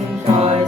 sunshine.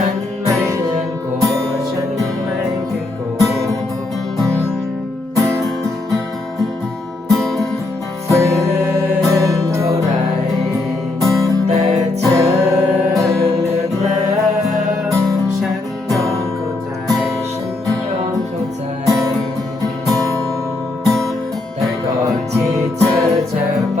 ที่เธอจะไป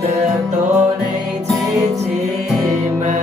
เติโตในที่ที่ใม่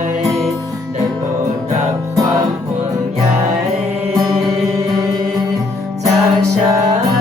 ได้ปรดรับความห่วงใยจากฉัน